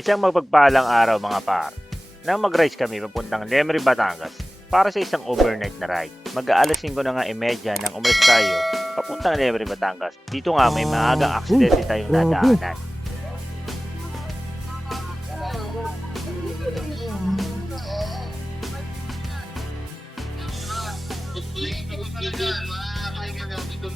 Isang magpagpalang araw mga par. Nang mag-rise kami papuntang Lemery, Batangas para sa isang overnight na ride. Mag-aalas 5 na nga imedya nang umalis tayo papuntang Lemery, Batangas. Dito nga may maagang aksidente tayong nadaanan.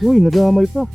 Uy, nadamay pa.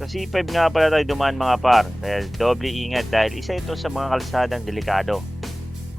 Sa C5 nga pala tayo dumaan mga par, kaya doble ingat dahil isa ito sa mga kalsadang delikado.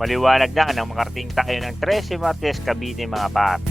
Maliwanag na nang makarating tayo ng 13 Martes Cavite mga par.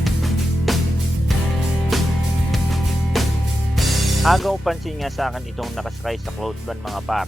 Agaw pansin nga sa akin itong nakasakay sa cloth van mga par.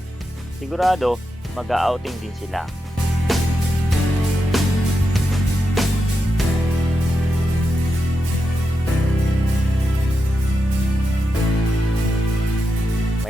Sigurado, mag-outing din sila.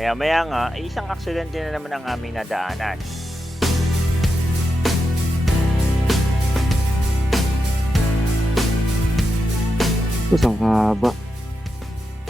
Maya-maya nga, ay isang aksidente na naman ang aming nadaanan. Ito, ang haba.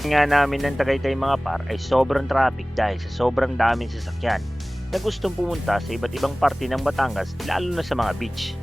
nga namin ng Tagaytay mga par ay sobrang traffic dahil sa sobrang daming sasakyan na gustong pumunta sa iba't ibang parte ng Batangas lalo na sa mga beach.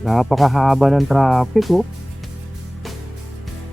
Napakahaba ng traffic, oh.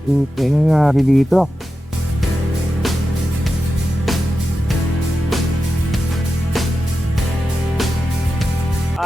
Yung nangyari dito.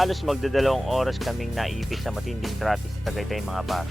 Halos magdadalawang oras kaming naipit sa matinding traffic sa Tagaytay mga par.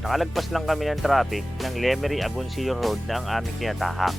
Nakalagpas lang kami ng traffic ng Lemery Agoncillo Road na ang aming tinatahak.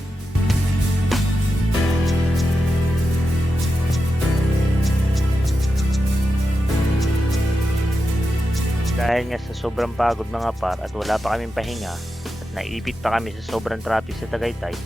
Dahil nga sa sobrang pagod mga par at wala pa kaming pahinga at naipit pa kami sa sobrang traffic sa Tagaytay,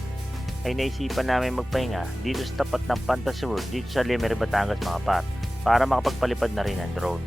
ay naisipan namin magpahinga dito sa tapat ng Fantasy World dito sa Lemery, Batangas mga par para makapagpalipad na rin ang drone.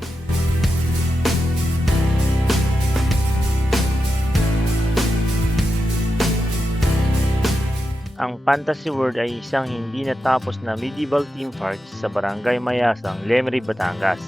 Ang Fantasy World ay isang hindi natapos na medieval theme park sa Barangay Mayasang, Lemery, Batangas.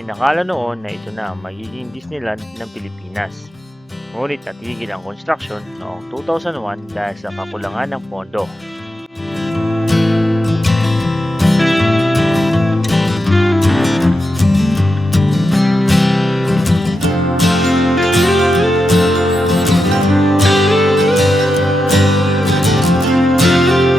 Inakala noon na ito na ang magiging Disneyland ng Pilipinas. Ngunit natigil ang construction noong 2001 dahil sa kakulangan ng pondo.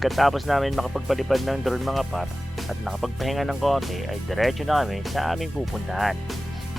Pagkatapos namin makapagpalipad ng drone mga par at nakapagpahinga ng konti ay diretso na kami sa aming pupuntahan.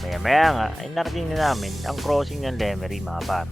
Maya maya nga ay narating na namin ang crossing ng Lemery mga par.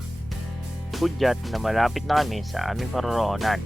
Pudyat na malapit na kami sa aming paroroonan.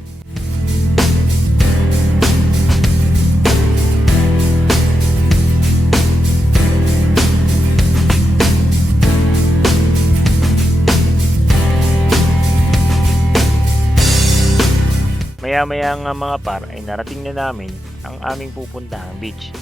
Maya-maya nga mga par ay narating na namin ang aming pupuntahang beach.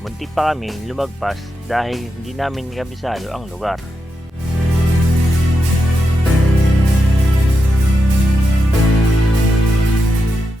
Muntik pa kami lumagpas dahil hindi namin kabisado ang lugar.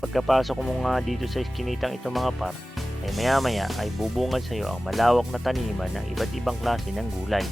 Pagkapasok mo nga dito sa iskinitang ito mga par, ay maya-maya ay bubungad sa iyo ang malawak na taniman ng iba't ibang klase ng gulay.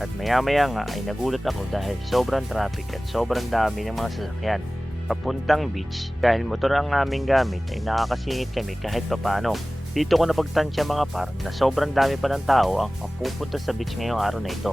At maya maya nga ay nagulat ako dahil sobrang traffic at sobrang dami ng mga sasakyan. Papuntang beach dahil motor ang aming gamit ay nakakasingit kami kahit papano. Dito ko napagtansya mga par na sobrang dami pa ng tao ang mapupunta sa beach ngayong araw na ito.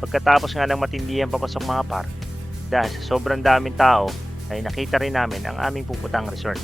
Pagkatapos nga ng matindihang papasok mga par, dahil sa sobrang daming tao ay nakita rin namin ang aming puputang resort.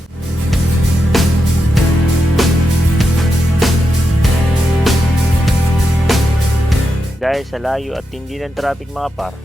Dahil sa layo at tindi ng traffic mga par,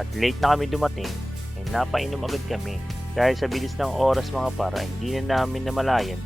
at late na kami dumating, ay napainom agad kami. Dahil sa bilis ng oras mga par ay hindi na namin namalayan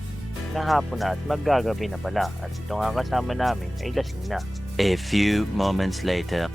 na hapon na at maggagabi na pala at ito nga kasama namin ay lasing na. A few moments later.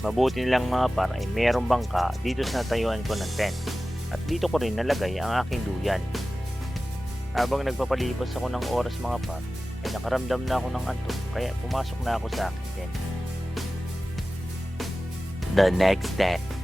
Mabuti nilang mga par ay merong bangka dito sa natayuan ko ng tent at dito ko rin nalagay ang aking duyan. Habang nagpapalipas ako ng oras mga par ay nakaramdam na ako ng antok kaya pumasok na ako sa aking tent. The next day.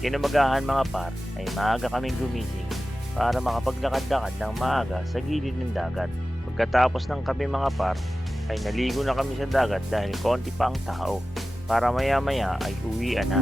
Kinamagahan mga par ay maaga kaming gumising para makapaglakad-lakad ng maaga sa gilid ng dagat. Pagkatapos ng kami mga par ay naligo na kami sa dagat dahil konti pa ang tao para maya maya ay uwian na.